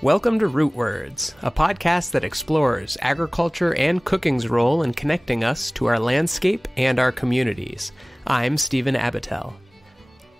Welcome to Root Words, a podcast that explores agriculture and cooking's role in connecting us to our landscape and our communities. I'm Stephen Abatel.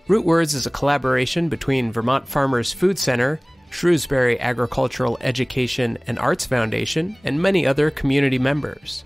Root Words is a collaboration between Vermont Farmers Food Center, Shrewsbury Agricultural Education and Arts Foundation, and many other community members.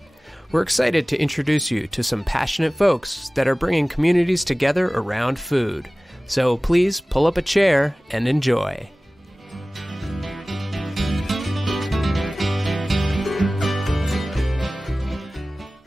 We're excited to introduce you to some passionate folks that are bringing communities together around food. So please pull up a chair and enjoy.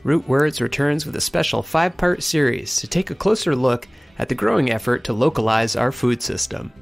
Root Words returns with a special five part series to take a closer look at the growing effort to localize our food system.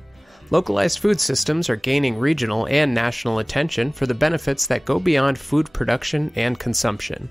Localized food systems are gaining regional and national attention for the benefits that go beyond food production and consumption.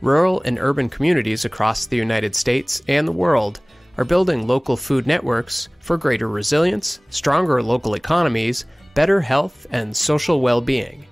Rural and urban communities across the United States and the world are building local food networks for greater resilience, stronger local economies, better health, and social well being.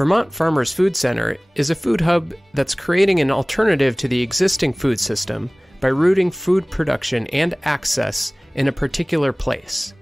Vermont Farmers Food Center is a food hub that's creating an alternative to the existing food system by rooting food production and access in a particular place.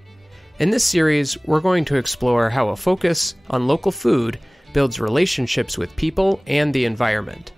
In this series, we're going to explore how a focus on local food builds relationships with people and the environment.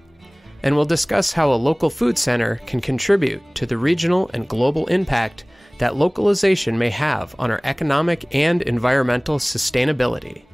And we'll discuss how a local food center can contribute to the regional and global impact that localization may have on our economic and environmental sustainability.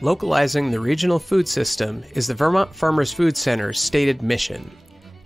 Localizing the regional food system is the Vermont Farmers Food Center's stated mission.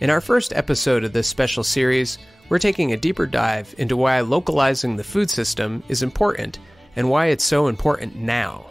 In our first episode of this special series, we're taking a deeper dive into why localizing the food system is important and why it's so important now.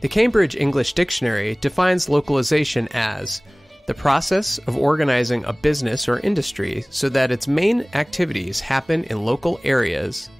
The Cambridge English Dictionary defines localization as the process of organizing a business or industry so that its main activities happen in local areas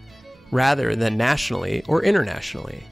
rather than nationally or internationally.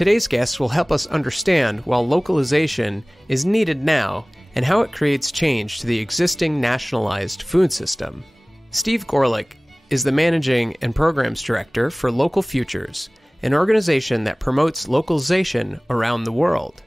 Today's guests will help us understand why localization is needed now and how it creates change to the existing nationalized food system. Steve Gorelick is the managing and programs director for Local Futures, an organization that promotes localization around the world.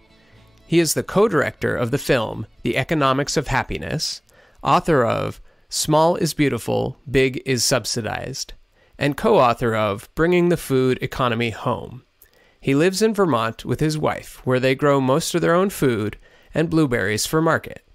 He is the co director of the film The Economics of Happiness, author of Small is Beautiful, Big is Subsidized, and co author of Bringing the Food Economy Home. He lives in Vermont with his wife, where they grow most of their own food and blueberries for market.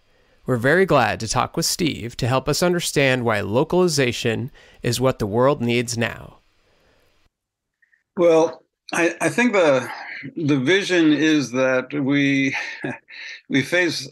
We're very glad to talk with Steve to help us understand why localization is what the world needs now. Well, I, I think the the vision is that we we face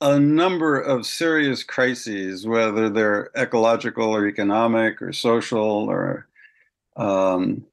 a number of serious crises, whether they're ecological or economic or social or um,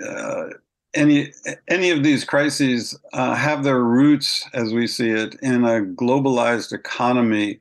uh, any any of these crises uh, have their roots, as we see it, in a globalized economy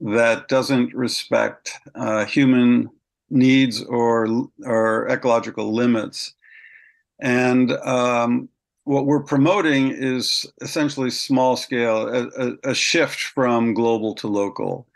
that doesn't respect uh, human needs or or ecological limits. And um, what we're promoting is essentially small scale, a, a, shift from global to local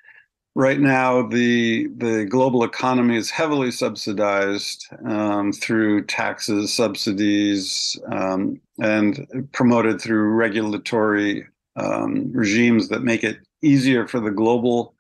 right now the the global economy is heavily subsidized um, through taxes, subsidies, um, and promoted through regulatory um, regimes that make it easier for the global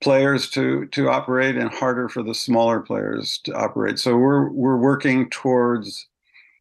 players to to operate and harder for the smaller players to operate. So we're we're working towards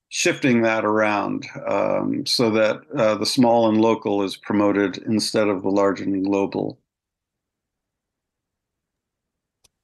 shifting that around um, so that uh, the small and local is promoted instead of the large and global.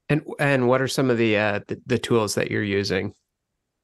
And and what are some of the uh, the, the tools that you're using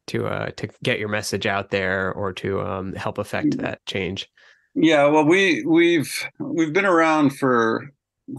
to uh, to get your message out there or to um, help affect mm. that change? Yeah, well, we we've we've been around for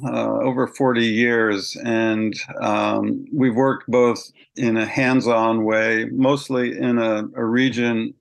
uh, over 40 years, and um, we've worked both in a hands-on way, mostly in a, a region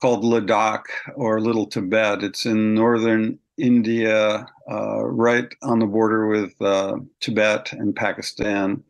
called Ladakh or Little Tibet. It's in northern India, uh, right on the border with uh, Tibet and Pakistan.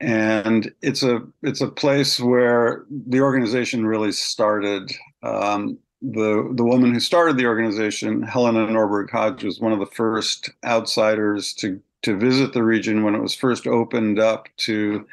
And it's a it's a place where the organization really started. Um, the the woman who started the organization, Helena Norberg Hodge, was one of the first outsiders to to visit the region when it was first opened up to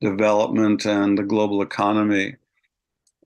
development and the global economy.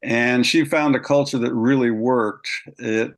And she found a culture that really worked. It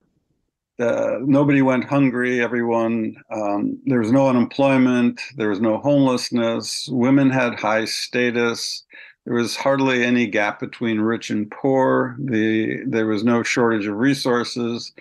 uh, nobody went hungry. Everyone, um, there was no unemployment. There was no homelessness. Women had high status. There was hardly any gap between rich and poor. The there was no shortage of resources.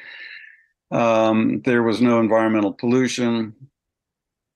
Um, there was no environmental pollution,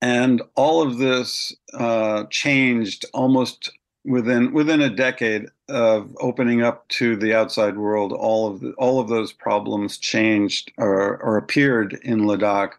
and all of this uh, changed almost within within a decade of opening up to the outside world. All of the, all of those problems changed or, or appeared in Ladakh,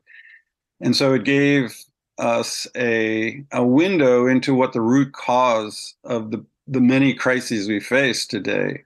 and so it gave us a a window into what the root cause of the the many crises we face today.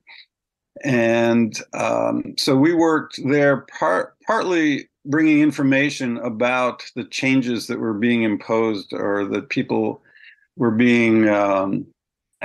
And um, so we worked there part, partly bringing information about the changes that were being imposed or that people were being um,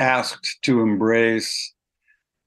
asked to embrace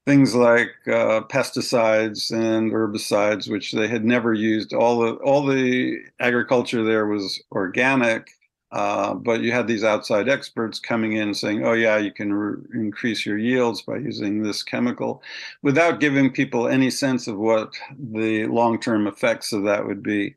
things like uh, pesticides and herbicides, which they had never used. All the all the agriculture there was organic, uh, but you had these outside experts coming in saying, "Oh yeah, you can re- increase your yields by using this chemical," without giving people any sense of what the long-term effects of that would be.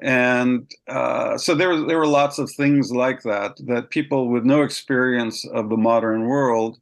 And uh, so there, there were lots of things like that that people with no experience of the modern world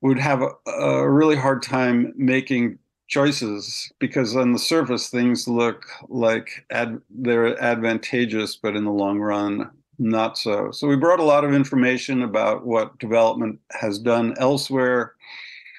would have a, a really hard time making choices because on the surface things look like ad, they're advantageous, but in the long run not so. So we brought a lot of information about what development has done elsewhere.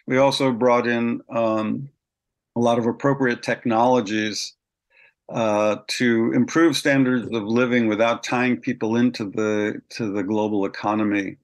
We also brought in um, a lot of appropriate technologies uh, to improve standards of living without tying people into the to the global economy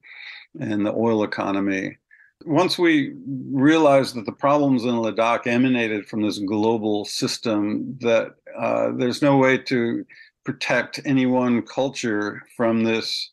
and the oil economy. Once we realized that the problems in Ladakh emanated from this global system, that uh, there's no way to protect any one culture from this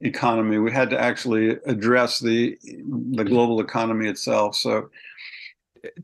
economy. We had to actually address the the global economy itself. So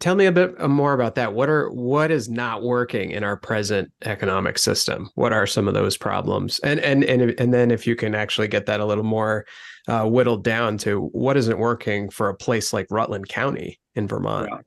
tell me a bit more about that. What are what is not working in our present economic system? What are some of those problems? And and and and then if you can actually get that a little more uh, whittled down to what isn't working for a place like Rutland County in Vermont. Yeah.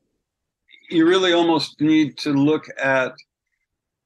You really almost need to look at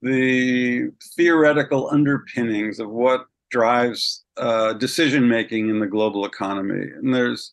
the theoretical underpinnings of what drives uh, decision making in the global economy. And there's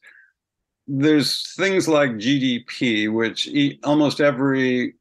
there's things like GDP, which almost every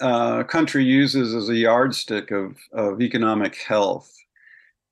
uh, country uses as a yardstick of, of economic health.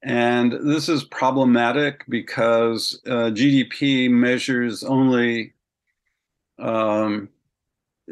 And this is problematic because uh, GDP measures only um,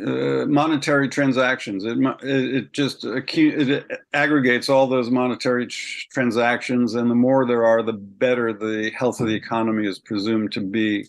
uh, monetary transactions. It it just it aggregates all those monetary tr- transactions, and the more there are, the better the health of the economy is presumed to be.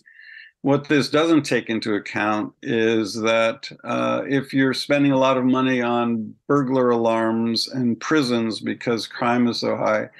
What this doesn't take into account is that uh, if you're spending a lot of money on burglar alarms and prisons because crime is so high,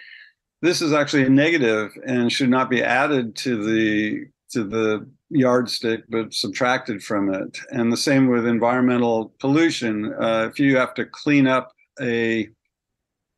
this is actually a negative and should not be added to the to the yardstick but subtracted from it. And the same with environmental pollution. Uh, if you have to clean up a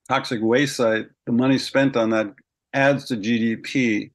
toxic waste site, the money spent on that adds to GDP.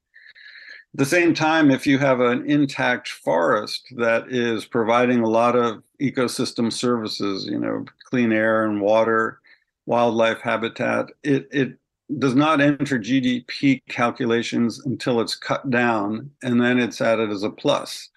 At the same time, if you have an intact forest that is providing a lot of ecosystem services, you know, clean air and water, wildlife habitat, it, it does not enter GDP calculations until it's cut down and then it's added as a plus.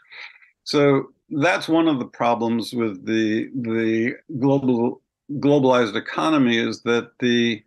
So that's one of the problems with the the global globalized economy is that the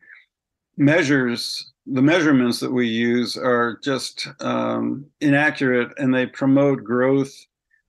measures the measurements that we use are just um, inaccurate and they promote growth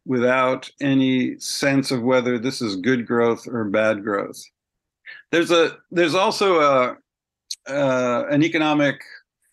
without any sense of whether this is good growth or bad growth there's a there's also a uh, an economic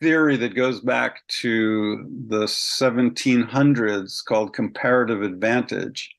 theory that goes back to the 1700s called comparative advantage.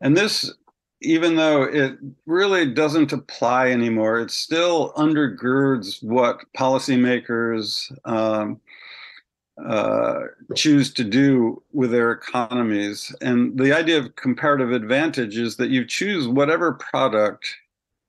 And this, even though it really doesn't apply anymore, it still undergirds what policymakers um, uh, choose to do with their economies. And the idea of comparative advantage is that you choose whatever product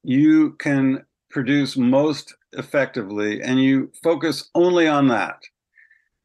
you can produce most effectively and you focus only on that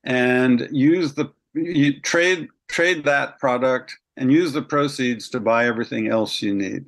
and use the you trade trade that product and use the proceeds to buy everything else you need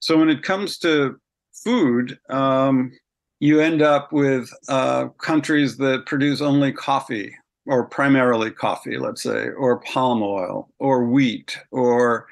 so when it comes to food um, you end up with uh, countries that produce only coffee or primarily coffee, let's say, or palm oil, or wheat, or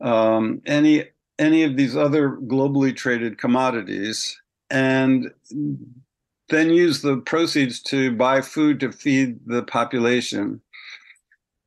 um, any any of these other globally traded commodities, and then use the proceeds to buy food to feed the population.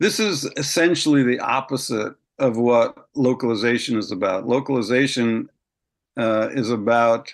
This is essentially the opposite of what localization is about. Localization uh, is about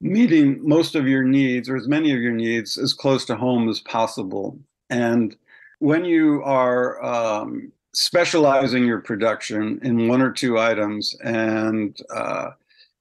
meeting most of your needs or as many of your needs as close to home as possible. And when you are um, specializing your production in one or two items and uh,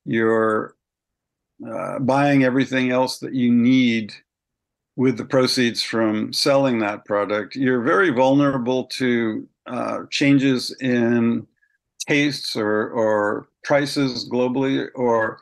you're uh, buying everything else that you need with the proceeds from selling that product, you're very vulnerable to uh, changes in tastes or, or prices globally, or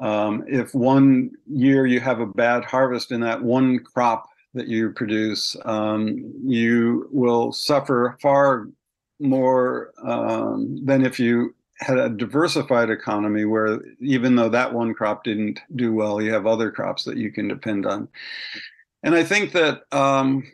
um, if one year you have a bad harvest in that one crop that you produce, um, you will suffer far more um, than if you had a diversified economy where even though that one crop didn't do well, you have other crops that you can depend on. And I think that um,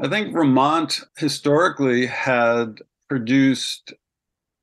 I think Vermont historically had produced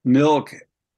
milk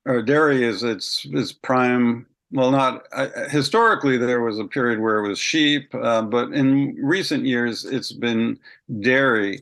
or dairy as its its prime. Well, not uh, historically. There was a period where it was sheep, uh, but in recent years, it's been dairy,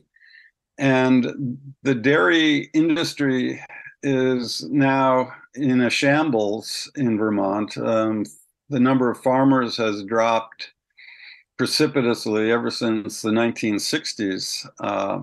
and the dairy industry is now in a shambles in Vermont. Um, the number of farmers has dropped precipitously ever since the 1960s. Uh,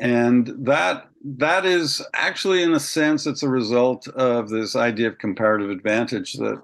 and that that is actually in a sense it's a result of this idea of comparative advantage that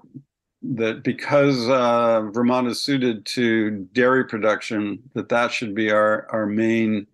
that because uh, Vermont is suited to dairy production, that that should be our our main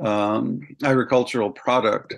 um, agricultural product.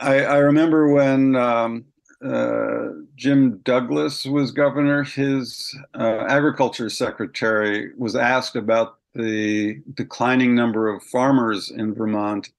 I, I remember when um, uh, Jim Douglas was governor, his uh, agriculture secretary was asked about the declining number of farmers in Vermont.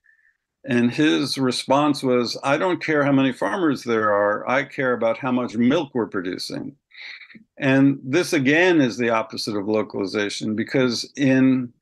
And his response was, I don't care how many farmers there are, I care about how much milk we're producing. And this again is the opposite of localization because in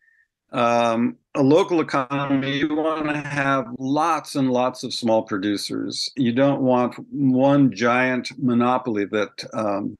um, a local economy, you want to have lots and lots of small producers. You don't want one giant monopoly that um,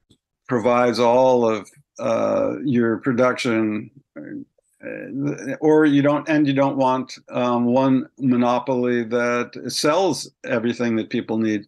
provides all of uh, your production, uh, or you don't, and you don't want um, one monopoly that sells everything that people need.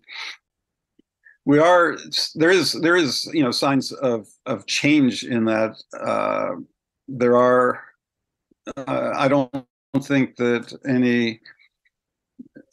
We are there is there is you know signs of of change in that uh, there are uh, I don't think that any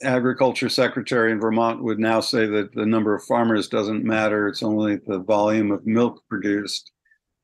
agriculture secretary in Vermont would now say that the number of farmers doesn't matter. It's only the volume of milk produced.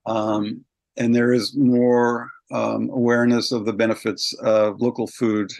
Um, and there is more um, awareness of the benefits of local food.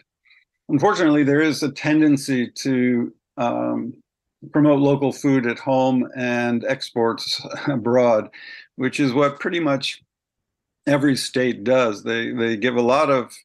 Unfortunately, there is a tendency to um, promote local food at home and exports abroad, which is what pretty much every state does. They they give a lot of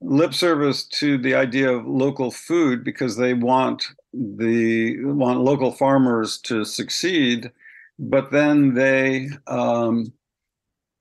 lip service to the idea of local food because they want the want local farmers to succeed, but then they um,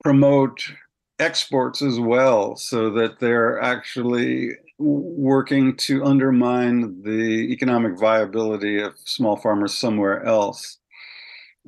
promote exports as well, so that they're actually working to undermine the economic viability of small farmers somewhere else.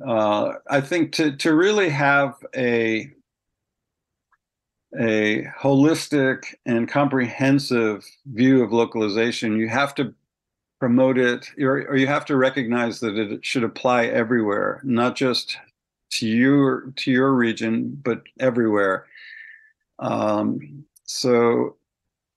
Uh, I think to to really have a a holistic and comprehensive view of localization, you have to promote it or, or, you have to recognize that it should apply everywhere, not just to your to your region, but everywhere. Um, so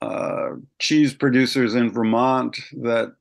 uh, cheese producers in Vermont that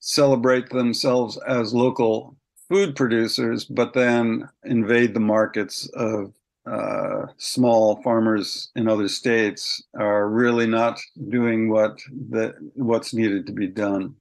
celebrate themselves as local food producers, but then invade the markets of uh, small farmers in other states are really not doing what the what's needed to be done.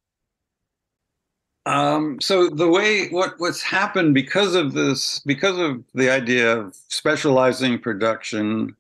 Um, so the way what what's happened because of this, because of the idea of specializing production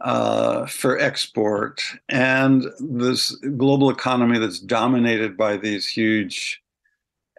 uh, for export and this global economy that's dominated by these huge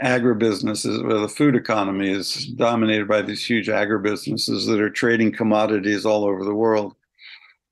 agribusinesses, where the food economy is dominated by these huge agribusinesses that are trading commodities all over the world.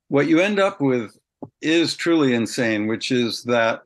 What you end up with is truly insane, which is that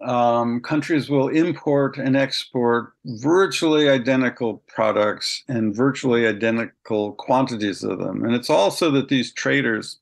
um, countries will import and export virtually identical products and virtually identical quantities of them. And it's also that these traders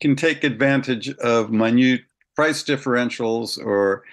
can take advantage of minute price differentials or,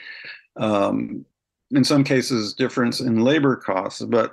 um, in some cases, difference in labor costs. But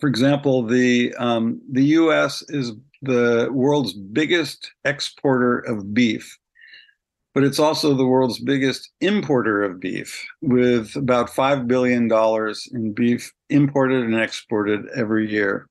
for example, the um, the U.S. is the world's biggest exporter of beef but it's also the world's biggest importer of beef, with about $5 billion in beef imported and exported every year.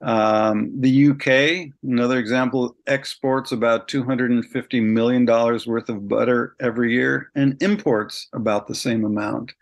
Um, the UK, another example, exports about $250 million worth of butter every year and imports about the same amount.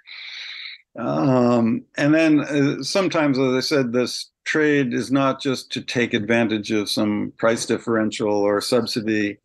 Um, and then uh, sometimes, as I said, this trade is not just to take advantage of some price differential or subsidy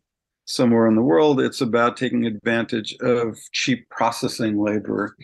somewhere in the world. It's about taking advantage of cheap processing labor.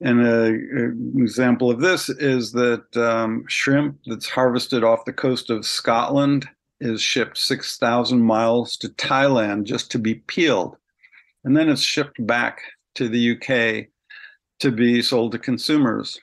And an example of this is that um, shrimp that's harvested off the coast of Scotland is shipped 6,000 miles to Thailand just to be peeled. And then it's shipped back to the UK to be sold to consumers.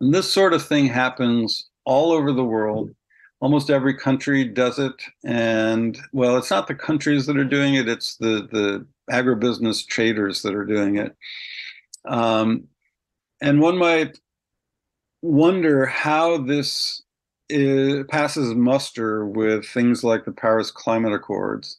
And this sort of thing happens all over the world almost every country does it. And well it's not the countries that are doing it it's the the agribusiness traders that are doing it. Um, and one might wonder how this is, passes muster with things like the paris climate accords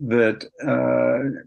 that uh,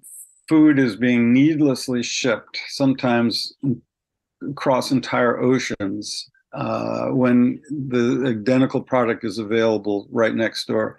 food is being needlessly shipped sometimes across entire oceans uh, when the identical product is available right next door.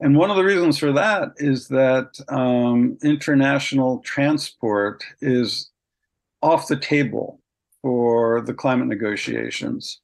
And one of the reasons for that is that um, international transport is off the table for the climate negotiations.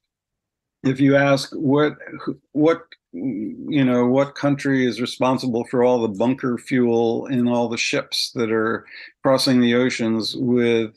If you ask what what you know what country is responsible for all the bunker fuel in all the ships that are crossing the oceans with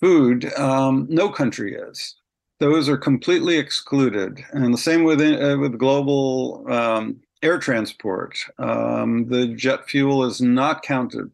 food, um, no country is those are completely excluded. And the same with uh, with global um, air transport. Um, the jet fuel is not counted.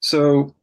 So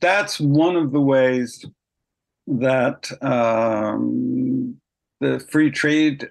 that's one of the ways that um, the free trade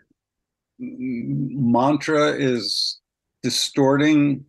mantra is distorting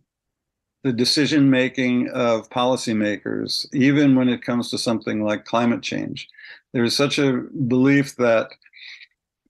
the decision making of policymakers, even when it comes to something like climate change there's such a belief that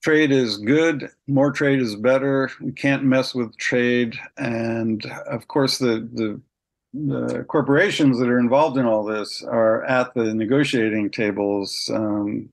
trade is good, more trade is better. We can't mess with trade, and of course, the the the corporations that are involved in all this are at the negotiating tables um,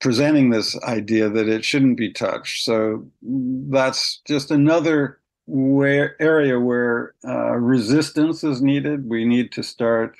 presenting this idea that it shouldn't be touched. So that's just another where, area where uh, resistance is needed. We need to start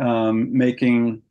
um, making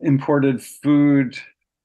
imported food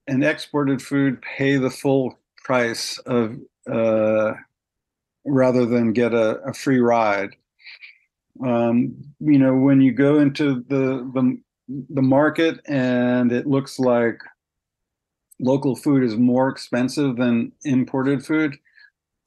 and exported food pay the full price of uh, rather than get a, a free ride. Um, you know, when you go into the, the the market and it looks like local food is more expensive than imported food,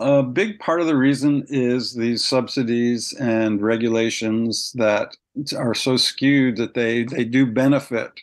a big part of the reason is these subsidies and regulations that are so skewed that they they do benefit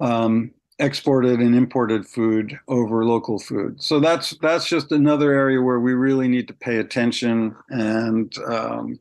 um, exported and imported food over local food. So that's that's just another area where we really need to pay attention and um,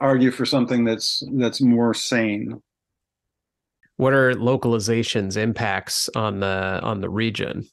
argue for something that's that's more sane. What are localization's impacts on the on the region?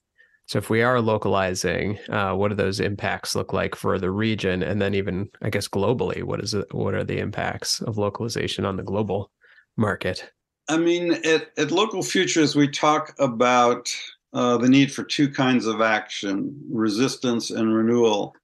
So if we are localizing, uh, what do those impacts look like for the region, and then even I guess globally, what is it? What are the impacts of localization on the global market? I mean, at, at Local Futures, we talk about uh, the need for two kinds of action resistance and renewal.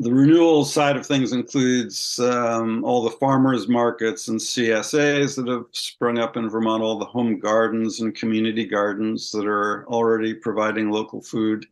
The renewal side of things includes um, all the farmers markets and CSAs that have sprung up in Vermont, all the home gardens and community gardens that are already providing local food.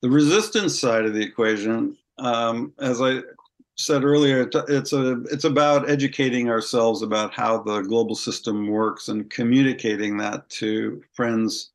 The resistance side of the equation, um, as I said earlier, it's a it's about educating ourselves about how the global system works and communicating that to friends,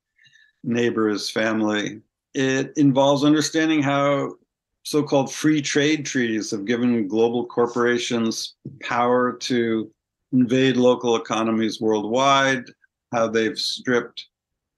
neighbors, family. It involves understanding how so called free trade treaties have given global corporations power to invade local economies worldwide, how they've stripped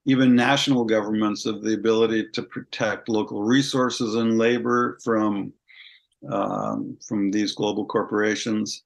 even national governments of the ability to protect local resources and labor from um, from these global corporations.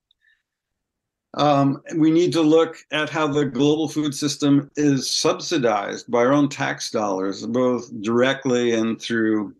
Um, we need to look at how the global food system is subsidized by our own tax dollars, both directly and through,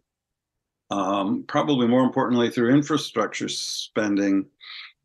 um, probably more importantly, through infrastructure spending,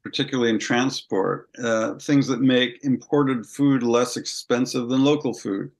particularly in transport, uh, things that make imported food less expensive than local food.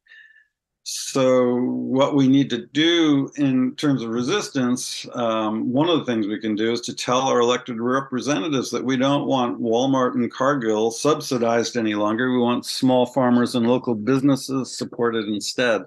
So, what we need to do in terms of resistance, um, one of the things we can do is to tell our elected representatives that we don't want Walmart and Cargill subsidized any longer. We want small farmers and local businesses supported instead.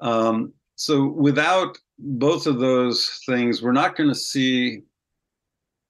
Um, so, without both of those things, we're not going to see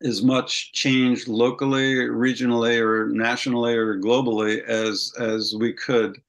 as much change locally, regionally, or nationally, or globally as as we could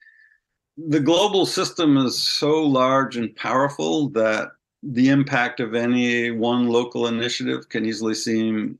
the global system is so large and powerful that the impact of any one local initiative can easily seem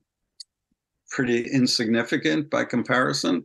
pretty insignificant by comparison.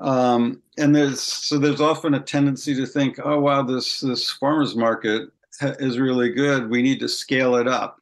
Um, and there's so there's often a tendency to think, oh wow, this this farmers market is really good. We need to scale it up.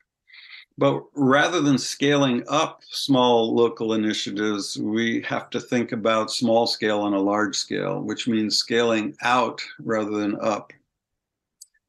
But rather than scaling up small local initiatives, we have to think about small scale on a large scale, which means scaling out rather than up.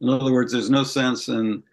In other words, there's no sense in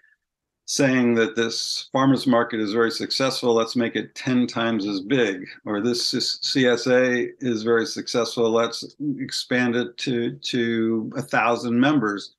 saying that this farmers market is very successful, let's make it 10 times as big, or this CSA is very successful, let's expand it to, to a thousand members.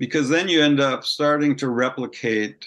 Because then you end up starting to replicate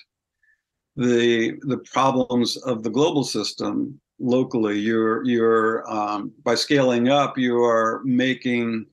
the the problems of the global system locally. You're you're um, by scaling up, you are making,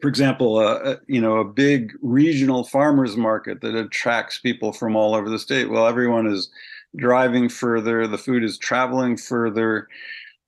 for example, a, a, you know a big regional farmers market that attracts people from all over the state. Well, everyone is driving further. The food is traveling further.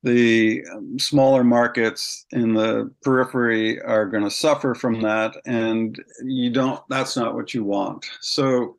The um, smaller markets in the periphery are going to suffer from that, and you don't. That's not what you want. So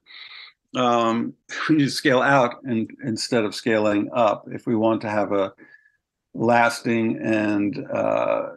um, we need to scale out and, instead of scaling up if we want to have a lasting and uh,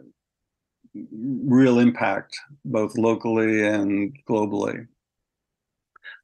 real impact both locally and globally.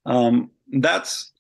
Um, that's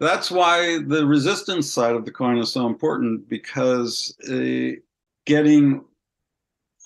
that's why the resistance side of the coin is so important because uh, getting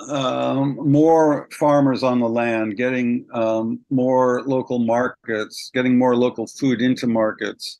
um, more farmers on the land, getting um, more local markets, getting more local food into markets.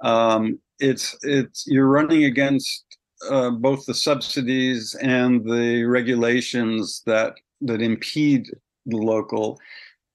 Um, it's it's you're running against uh, both the subsidies and the regulations that that impede the local.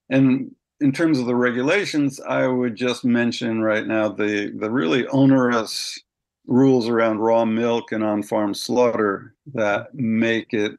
And in terms of the regulations, I would just mention right now the the really onerous rules around raw milk and on-farm slaughter that make it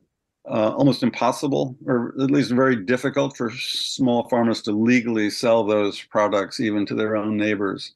uh, almost impossible, or at least very difficult for small farmers to legally sell those products even to their own neighbors.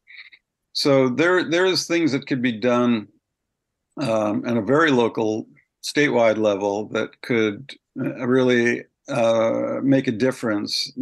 So there, there's things that could be done um, at a very local, statewide level that could uh, really uh, make a difference.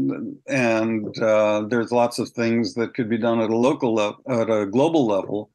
And uh, there's lots of things that could be done at a local level, at a global level.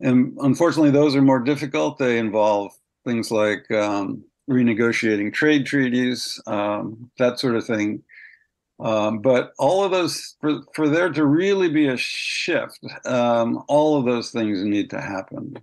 And unfortunately, those are more difficult. They involve things like um, renegotiating trade treaties, um, that sort of thing. Um, but all of those, for, for there to really be a shift, um, all of those things need to happen.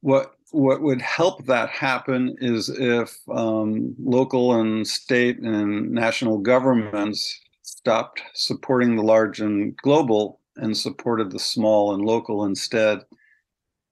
What what would help that happen is if um, local and state and national governments stopped supporting the large and global and supported the small and local instead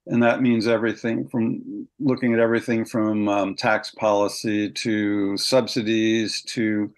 and that means everything from looking at everything from um, tax policy to subsidies to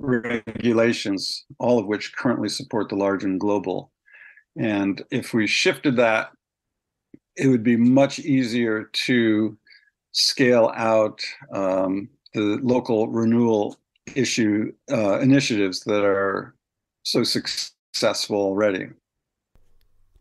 regulations, all of which currently support the large and global. And if we shifted that, it would be much easier to scale out um, the local renewal issue uh, initiatives that are so successful already.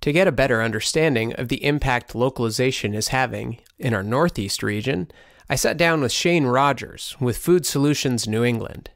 To get a better understanding of the impact localization is having in our Northeast region, I sat down with Shane Rogers with Food Solutions New England.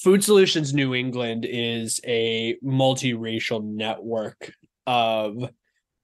Food Solutions New England is a multiracial network of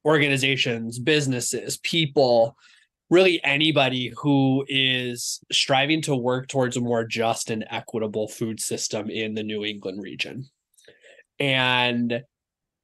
organizations, businesses, people, really anybody who is striving to work towards a more just and equitable food system in the New England region. And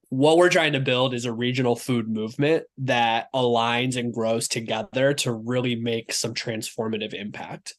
what we're trying to build is a regional food movement that aligns and grows together to really make some transformative impact.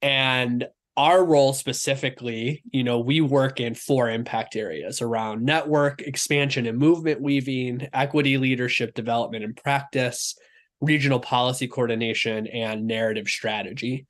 And our role specifically, you know, we work in four impact areas around network expansion and movement weaving, equity leadership development and practice, regional policy coordination, and narrative strategy.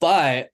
But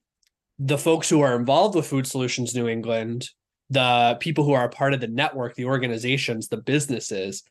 the folks who are involved with Food Solutions New England, the people who are a part of the network, the organizations, the businesses,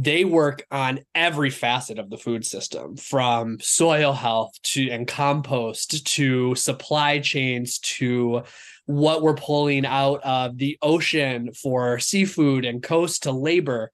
they work on every facet of the food system from soil health to and compost to supply chains to what we're pulling out of the ocean for seafood and coast to labor.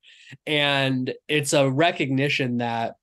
And it's a recognition that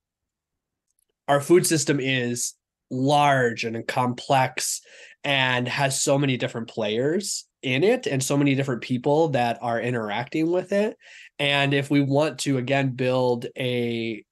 our food system is large and complex and has so many different players in it and so many different people that are interacting with it and if we want to again build a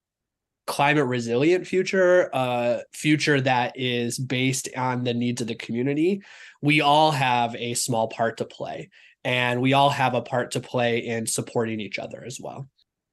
climate resilient future, a future that is based on the needs of the community, we all have a small part to play. And we all have a part to play in supporting each other as well.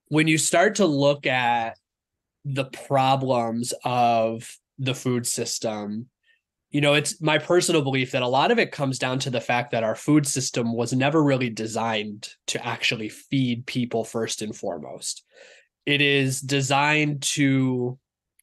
When you start to look at the problems of the food system, you know, it's my personal belief that a lot of it comes down to the fact that our food system was never really designed to actually feed people first and foremost. It is designed to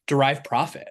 derive profit.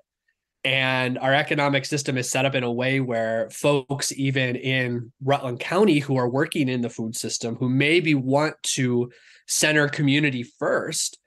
And our economic system is set up in a way where folks, even in Rutland County, who are working in the food system, who maybe want to center community first,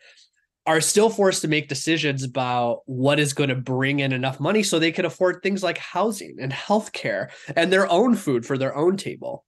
are still forced to make decisions about what is going to bring in enough money so they can afford things like housing and healthcare and their own food for their own table.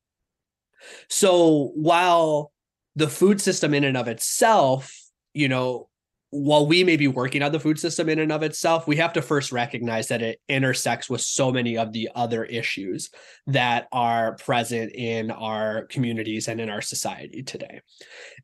So while the food system in and of itself, you know, while we may be working on the food system in and of itself, we have to first recognize that it intersects with so many of the other issues that are present in our communities and in our society today.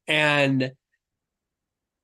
And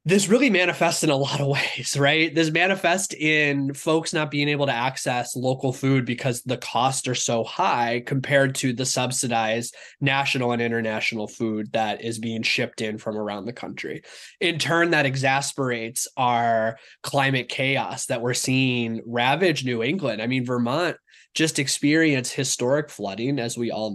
this really manifests in a lot of ways, right? This manifests in folks not being able to access local food because the costs are so high compared to the subsidized national and international food that is being shipped in from around the country. In turn, that exasperates our climate chaos that we're seeing ravage New England. I mean, Vermont just experienced historic flooding, as we all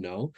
know.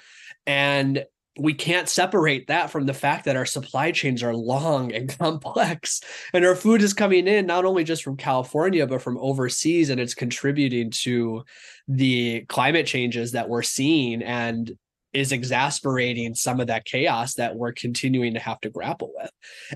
And we can't separate that from the fact that our supply chains are long and complex. And our food is coming in not only just from California but from overseas and it's contributing to the climate changes that we're seeing and is exasperating some of that chaos that we're continuing to have to grapple with.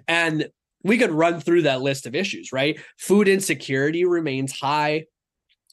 And we could run through that list of issues right? Food insecurity remains high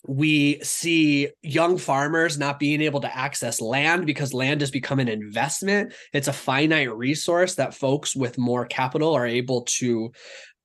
we see young farmers not being able to access land because land has become an investment. It's a finite resource that folks with more capital are able to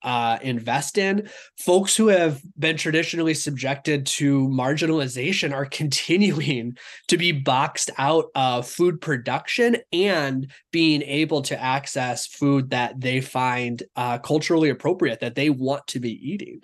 uh, invest in. Folks who have been traditionally subjected to marginalization are continuing to be boxed out of food production and being able to access food that they find uh, culturally appropriate, that they want to be eating.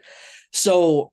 So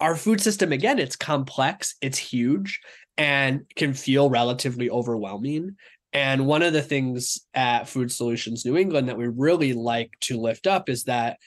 our food system again it's complex it's huge and can feel relatively overwhelming. And one of the things at food solutions new england that we really like to lift up is that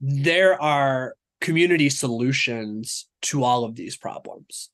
there are community solutions to all of these problems.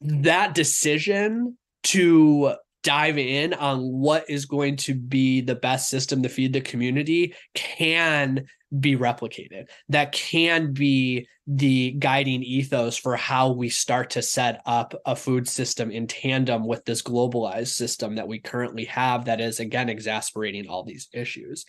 That decision to dive in on what is going to be the best system to feed the community can be replicated. That can be the guiding ethos for how we start to set up a food system in tandem with this globalized system that we currently have that is again exasperating all these issues.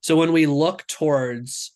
So when we look towards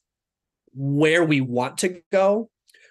where we want to go,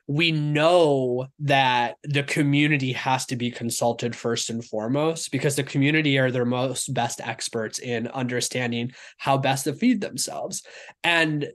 we know that the community has to be consulted first and foremost because the community are their most best experts in understanding how best to feed themselves. And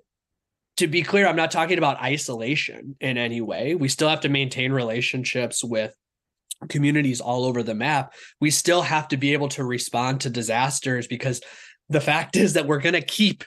to be clear, I'm not talking about isolation in any way. We still have to maintain relationships with communities all over the map, we still have to be able to respond to disasters because the fact is that we're going to keep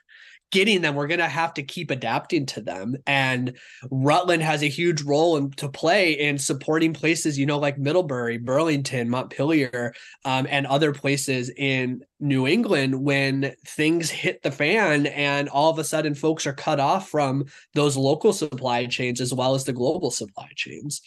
getting them we're going to have to keep adapting to them. And rutland has a huge role in, to play in supporting places you know like middlebury burlington montpelier um, and other places in new england when things hit the fan and all of a sudden folks are cut off from those local supply chains as well as the global supply chains.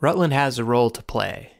Rutland has a role to play.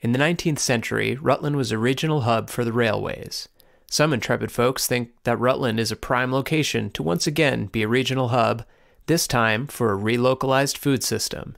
In the 19th century rutland was a regional hub for the railways some intrepid folks think that Rutland is a prime location to once again be a regional hub, this time for a relocalized food system.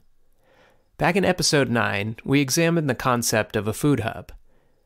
Back in episode 9, we examined the concept of a food hub.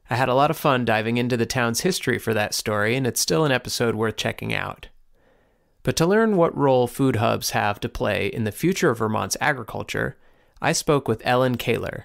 I had a lot of fun diving into the town's history for that story, and it's still an episode worth checking out. But to learn what role food hubs have to play in the future of Vermont's agriculture, I spoke with Ellen Kahler,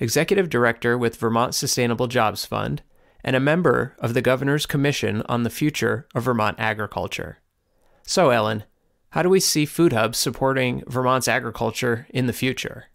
Executive Director with Vermont Sustainable Jobs Fund and a member of the Governor's Commission on the Future of Vermont Agriculture. So, Ellen, how do we see food hubs supporting Vermont's agriculture in the future?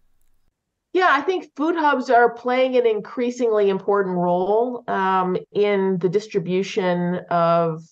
Yeah, I think food hubs are playing an increasingly important role um, in the distribution of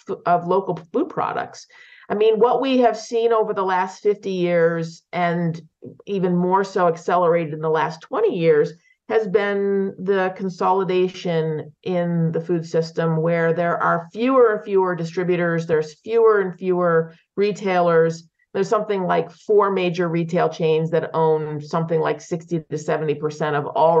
of local food products. I mean, what we have seen over the last 50 years, and even more so accelerated in the last 20 years, has been the consolidation in the food system where there are fewer and fewer distributors, there's fewer and fewer retailers. There's something like four major retail chains that own something like 60 to 70% of all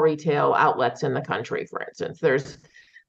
retail outlets in the country, for instance. There's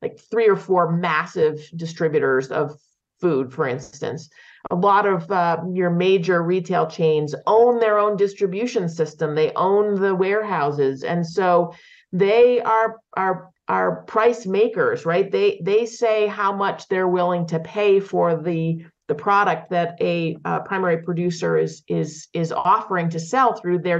like three or four massive distributors of food, for instance a lot of uh, your major retail chains own their own distribution system. They own the warehouses. And so they are are are price makers right? They they say how much they're willing to pay for the the product that a uh, primary producer is is is offering to sell through their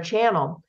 channel.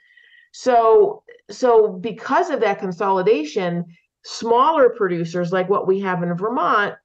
So so because of that consolidation smaller producers like what we have in vermont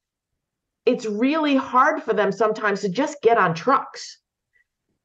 it's really hard for them sometimes to just get on trucks.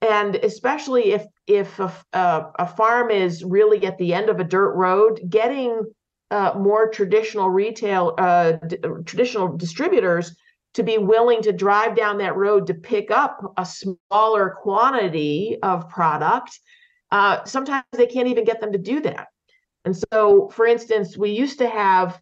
And especially if if a, a, a, farm is really at the end of a dirt road getting uh, more traditional retail uh, d- traditional distributors to be willing to drive down that road to pick up a smaller quantity of product uh, sometimes they can't even get them to do that. And so for instance we used to have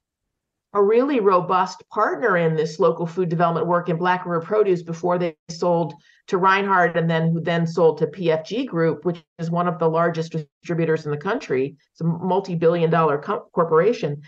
a really robust partner in this local food development work in Black River Produce before they sold to Reinhart and then who then sold to PFG Group, which is one of the largest distributors in the country. It's a multi-billion dollar co- corporation.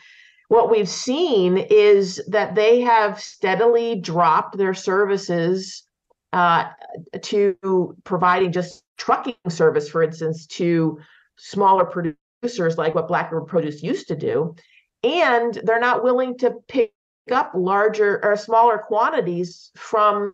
What we've seen is that they have steadily dropped their services uh, to providing just trucking service, for instance, to smaller producers like what Black River Produce used to do and they're not willing to pick up larger or smaller quantities from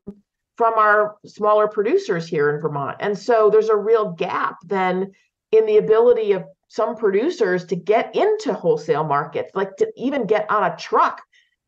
from our smaller producers here in Vermont. And so there's a real gap then in the ability of some producers to get into wholesale markets, like to even get on a truck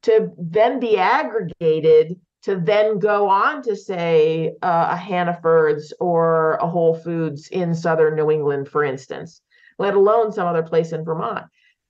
to then be aggregated to then go on to say uh, a Hannaford's or a Whole Foods in southern New England, for instance, let alone some other place in Vermont.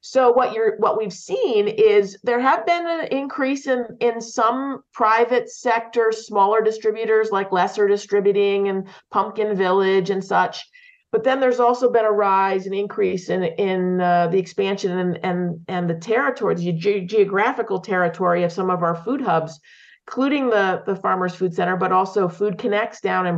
So what you're what we've seen is there have been an increase in in some private sector smaller distributors like lesser distributing and Pumpkin Village and such. But then there's also been a rise and increase in in uh, the expansion and and and the territory, the ge- geographical territory of some of our food hubs, including the the Farmers Food Center, but also Food Connects down in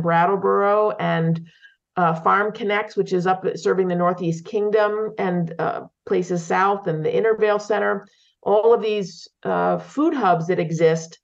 Brattleboro and uh, Farm Connex, which is up serving the Northeast Kingdom and uh, places south, and the Intervale Center. All of these uh, food hubs that exist,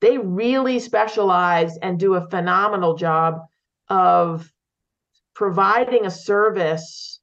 they really specialize and do a phenomenal job of providing a service,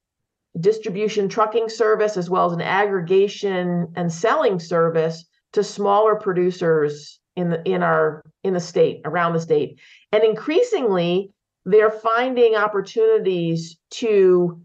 distribution trucking service, as well as an aggregation and selling service to smaller producers in the in our in the state around the state and increasingly they're finding opportunities to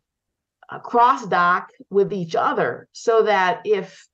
uh, cross dock with each other so that if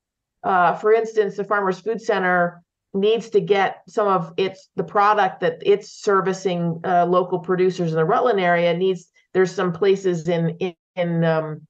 uh, for instance the farmers food center needs to get some of its the product that it's servicing uh, local producers in the rutland area needs there's some places in in, in um,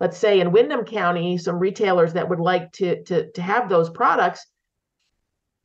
let's say in Windham County, some retailers that would like to to to have those products,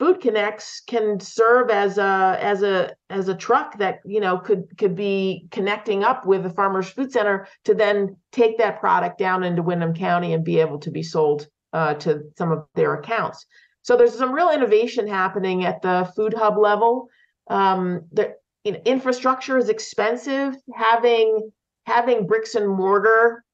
Food Connects can serve as a as a as a truck that you know could could be connecting up with the Farmers Food Center to then take that product down into Windham County and be able to be sold uh, to some of their accounts. So there's some real innovation happening at the food hub level. Um, the you know, infrastructure is expensive. Having having bricks and mortar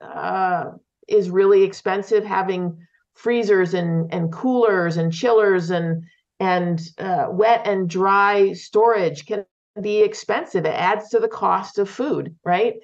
uh, is really expensive. Having freezers and and coolers and chillers and and uh, wet and dry storage can be expensive. It adds to the cost of food, right?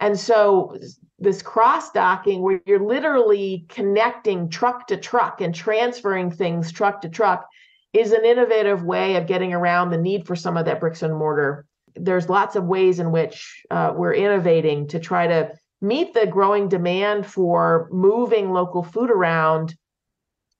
And so this cross docking where you're literally connecting truck to truck and transferring things truck to truck is an innovative way of getting around the need for some of that bricks and mortar. There's lots of ways in which uh, we're innovating to try to meet the growing demand for moving local food around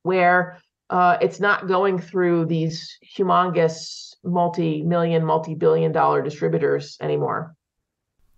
where uh, it's not going through these humongous multi-million multi-billion dollar distributors anymore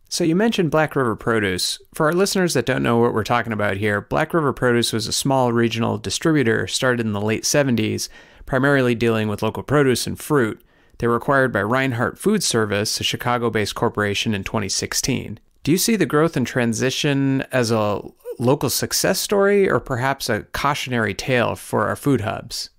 so you mentioned Black River Produce. For our listeners that don't know what we're talking about here, Black River Produce was a small regional distributor started in the late 70s, primarily dealing with local produce and fruit. They were acquired by Reinhart Food Service, a Chicago-based corporation, in 2016. Do you see the growth and transition as a local success story or perhaps a cautionary tale for our food hubs?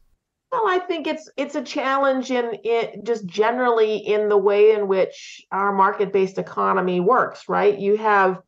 Well, I think it's it's a challenge in it just generally in the way in which our market-based economy works, right? You have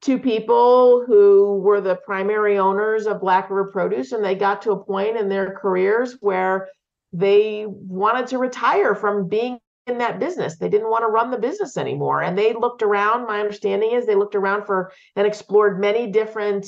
two people who were the primary owners of Black River Produce, and they got to a point in their careers where they wanted to retire from being in that business. They didn't want to run the business anymore. And they looked around. My understanding is they looked around for and explored many different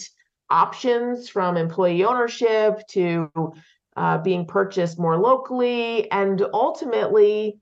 options from employee ownership to uh, being purchased more locally. And ultimately,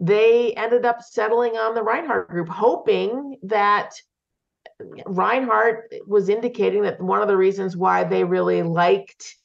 they ended up settling on the Reinhart Group, hoping that Reinhart was indicating that one of the reasons why they really liked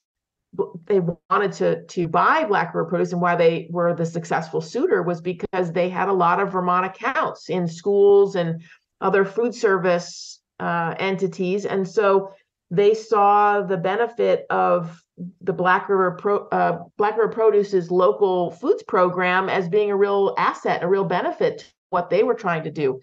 they wanted to to buy Black River Produce and why they were the successful suitor was because they had a lot of Vermont accounts in schools and other food service uh, entities, and so they saw the benefit of the Black River Pro, uh, Black River Produce's local foods program as being a real asset, a real benefit to what they were trying to do.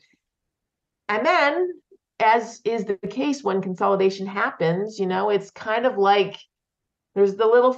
And then, as is the case when consolidation happens, you know, it's kind of like there's the little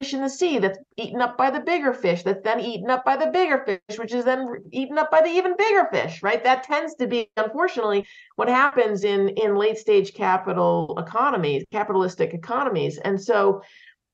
fish in the sea that's eaten up by the bigger fish, that's then eaten up by the bigger fish, which is then eaten up by the even bigger fish, right? That tends to be, unfortunately, what happens in in late stage capital economies, capitalistic economies. And so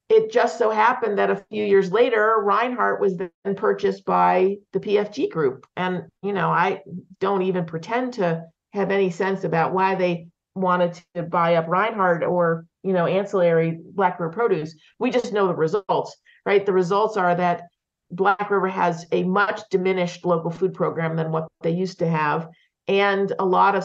it just so happened that a few years later, Reinhart was then purchased by the PFG group. And, you know, I don't even pretend to have any sense about why they wanted to buy up Reinhart or you know ancillary Black River produce. We just know the results, right? The results are that Black River has a much diminished local food program than what they used to have, and a lot of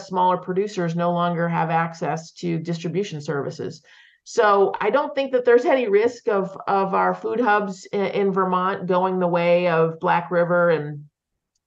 smaller producers no longer have access to distribution services. So I don't think that there's any risk of of our food hubs in, in Vermont going the way of Black River and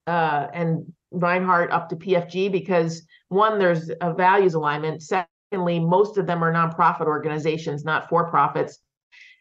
uh, and Reinhart up to PFG because one, there's a values alignment. Secondly, most of them are nonprofit organizations, not for profits.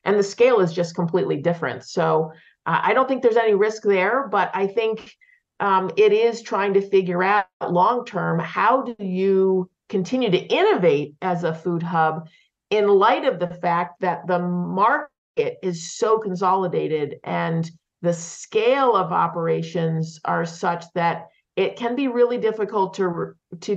And the scale is just completely different. So uh, I don't think there's any risk there, but I think um, it is trying to figure out long term how do you continue to innovate as a food hub in light of the fact that the market is so consolidated and the scale of operations are such that it can be really difficult to to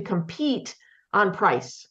compete on price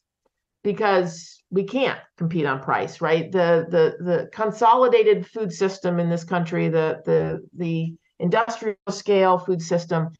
because we can't compete on price right? The the the consolidated food system in this country the the the industrial scale food system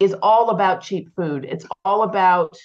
is all about cheap food. It's all about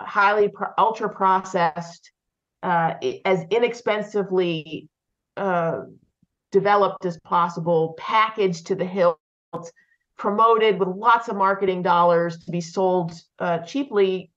highly pro- ultra processed uh, as inexpensively uh, developed as possible packaged to the hilt promoted with lots of marketing dollars to be sold uh, cheaply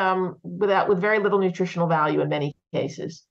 um, without with very little nutritional value in many cases.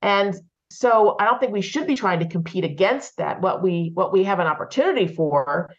And so I don't think we should be trying to compete against that. What we what we have an opportunity for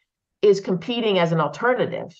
is competing as an alternative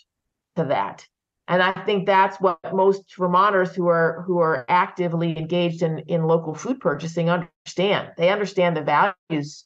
to that. And I think that's what most Vermonters who are who are actively engaged in in local food purchasing understand. They understand the values.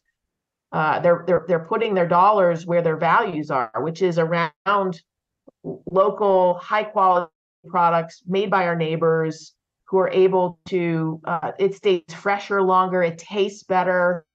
Uh, they're they're they're putting their dollars where their values are, which is around local, high quality products made by our neighbors who are able to. Uh, it stays fresher longer. It tastes better.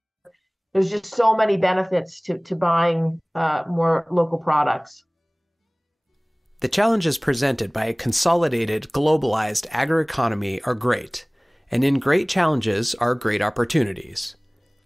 There's just so many benefits to to buying uh, more local products. The challenges presented by a consolidated, globalized agroeconomy are great, and in great challenges are great opportunities.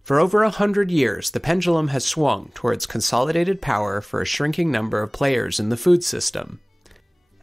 For over a hundred years, the pendulum has swung towards consolidated power for a shrinking number of players in the food system.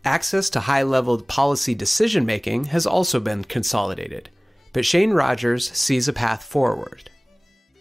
Access to high level policy decision making has also been consolidated, but Shane Rogers sees a path forward.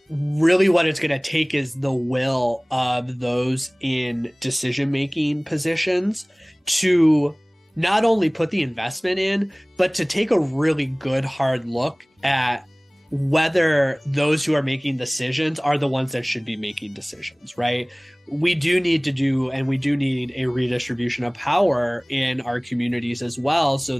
Really what it's going to take is the will of those in decision making positions to not only put the investment in but to take a really good hard look at whether those who are making decisions are the ones that should be making decisions right we do need to do and we do need a redistribution of power in our communities as well so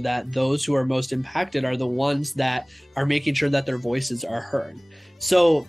that those who are most impacted are the ones that are making sure that their voices are heard so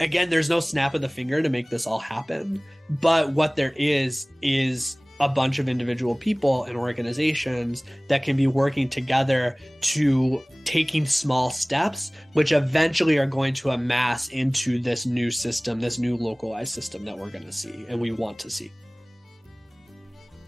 again, there's no snap of the finger to make this all happen. But what there is, is a bunch of individual people and organizations that can be working together to taking small steps, which eventually are going to amass into this new system, this new localized system that we're going to see and we want to see.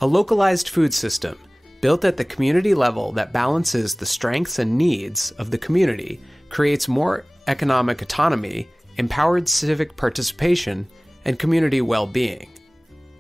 A localized food system built at the community level that balances the strengths and needs of the community creates more economic autonomy empowered civic participation, and community well being.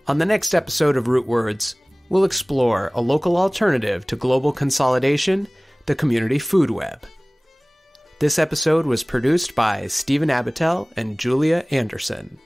On the next episode of Root Words, we'll explore a local alternative to global consolidation, the community food web. This episode was produced by Stephen Abatel and Julia Anderson.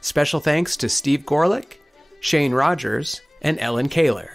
Special thanks to Steve Gorelick, Shane Rogers, and Ellen Kahler.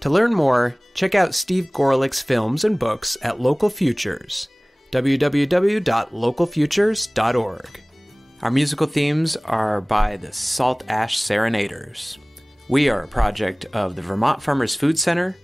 To learn more, check out Steve Gorelick's films and books at Local Futures www.localfutures.org. Our musical themes are by the Salt Ash Serenaders. We are a project of the Vermont Farmers Food Center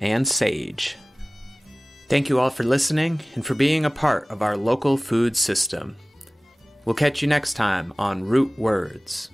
and SAGE. Thank you all for listening and for being a part of our local food system. We'll catch you next time on Root Words.